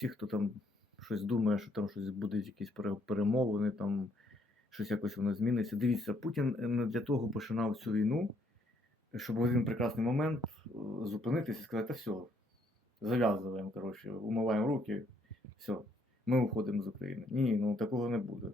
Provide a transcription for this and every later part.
ті, хто там щось думає, що там щось будуть якісь перемовини, там щось якось воно зміниться. Дивіться, Путін не для того починав цю війну, щоб в один прекрасний момент е, зупинитися і сказати, та все, зав'язуємо, коротше, умиваємо руки, все, ми уходимо з України. Ні, ну такого не буде.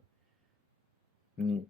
Ні.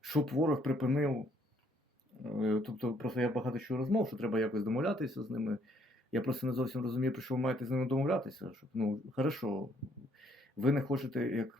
Щоб ворог припинив. е, Тобто, просто я багато чого розмов, що треба якось домовлятися з ними. Я просто не зовсім розумію, про що ви маєте з ними домовлятися. Щоб, ну, хорошо, ви не хочете, як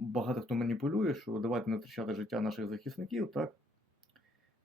багато хто маніпулює, що давайте не втрачати життя наших захисників, так?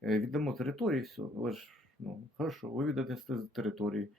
Е, Віддамо території, все. Але ж, ну, хорошо, ви віддасте з території.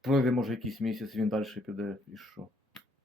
Пройде, може, якийсь місяць, він далі піде, і що?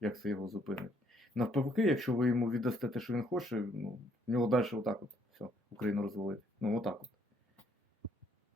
Як це його зупинить? Навпаки, якщо ви йому віддасте те, що він хоче, ну, в нього далі отак от, все, Україну розвалити. Ну, отак от.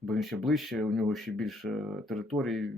Бо він ще ближче, у нього ще більше територій,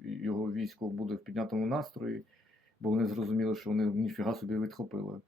його військо буде в піднятому настрої, бо вони зрозуміли, що вони ніфіга собі відхопили.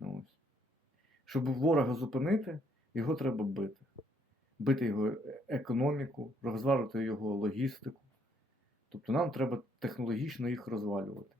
Ось. Щоб ворога зупинити, його треба бити. Бити його економіку, розвалювати його логістику. Тобто нам треба технологічно їх розвалювати.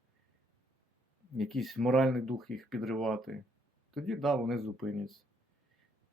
Якийсь моральний дух їх підривати. Тоді, так, да, вони зупиняться.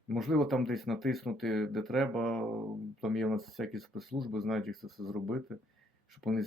Можливо, там десь натиснути, де треба. Там є у нас всякі спецслужби, знають, як це все зробити, щоб вони,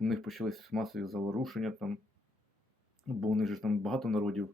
у них почались масові заворушення там. Бо у них же там багато народів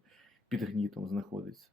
під гнітом знаходиться.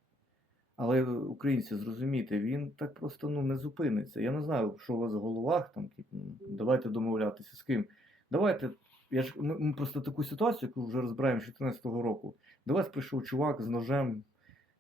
Але українці, зрозумійте, він так просто ну, не зупиниться. Я не знаю, що у вас в головах там, ну, давайте домовлятися з ким. Давайте. Я ж ми просто таку ситуацію, яку вже розбираємо з 2014 року. До вас прийшов чувак з ножем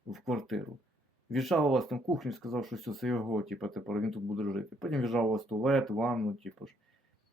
в квартиру. В'їжджав у вас там кухню сказав, що все це його, типу, тепер він тут буде жити. Потім в'їжджав у вас туалет, ванну, типу ж.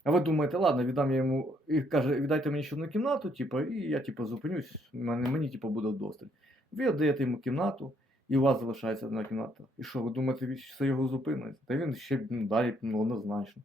А ви думаєте, ладно, віддам я йому. І каже, віддайте мені ще одну кімнату, типу, і я типу, зупинюсь, мені, мені типу, буде вдосталь. Ви віддаєте йому кімнату, і у вас залишається одна кімната. І що, ви думаєте, він- це його зупинить? Та він ще ну, далі ну, однозначно.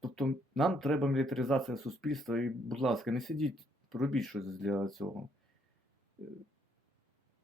Тобто нам треба мілітаризація суспільства, і, будь ласка, не сидіть, робіть щось для цього.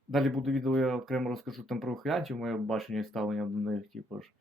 Далі буде відео, я окремо розкажу там про ухилянтів, моє бачення і ставлення до них, типу ж,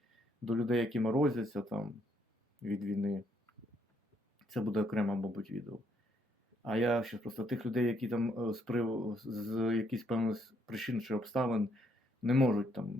до людей, які морозяться там від війни. Це буде окремо, мабуть, відео. А я ще просто тих людей, які там е, з приводу з якихось певних причин чи обставин не можуть там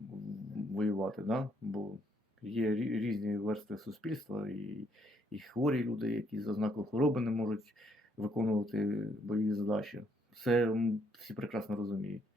воювати, да? бо є різні верстви суспільства, і, і хворі люди, які за знаком хвороби не можуть виконувати бойові задачі. Це всі прекрасно розуміють.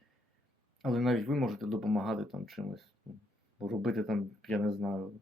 Але навіть ви можете допомагати там чимось. ну, Робити там, я не знаю,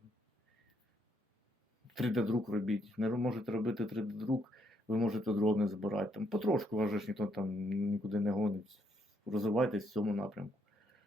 3D-друк робіть. Не можете робити 3D-друк, ви можете дрони збирати. Там потрошку вас ніхто там нікуди не гонить. Розвивайтесь в цьому напрямку.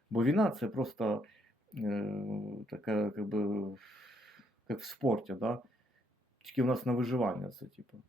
Бо війна це просто е, така, как би, як в спорті, да? тільки у нас на виживання це, типу.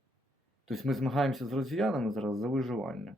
Тобто ми змагаємося з росіянами зараз за виживання.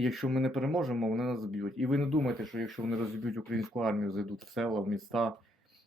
Якщо ми не переможемо, вони нас зб'ють. І ви не думайте, що якщо вони розіб'ють українську армію, зайдуть в села, в міста,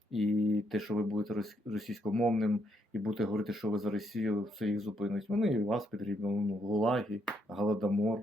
і те, що ви будете російськомовним, і будете говорити, що ви за Росію, це їх зупинить. Вони і вас потрібно, ну, гулаги, голодомор.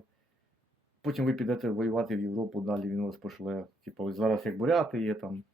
Потім ви підете воювати в Європу, далі він вас пошле. Типу, ось зараз як буряти є, там,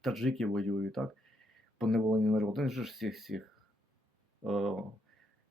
таджики воюють, так? Поневолені народ. Він же ж всіх всіх.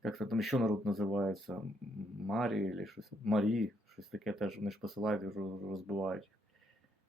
Як там ще народ називається? Марі, або щось. Марі, щось таке теж вони ж посилають і роз- розбивають.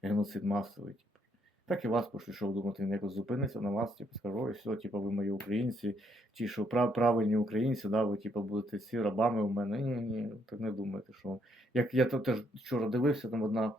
Геноцид масовий. Типу. Так і вас що ви він якось зупиниться на вас, типу, скажу, ой, все, типу, ви мої українці, ті, що прав, правильні українці, да, ви типу, будете всі рабами у мене. Ні, ні, так не думайте, що. Як я теж вчора дивився, там одна,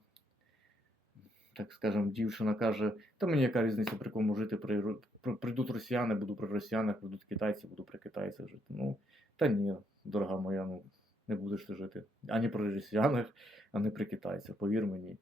так скажем, дівчина каже, та мені яка різниця, при кому жити, при, при- прийдуть росіяни, буду при росіянах, прийдуть китайці, буду при китайцях жити. Ну, та ні, дорога моя, ну, не будеш ти жити. Ані при росіянах, ані при китайцях, повір мені.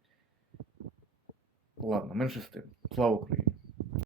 Ладно, менше з тим. Слава Україні!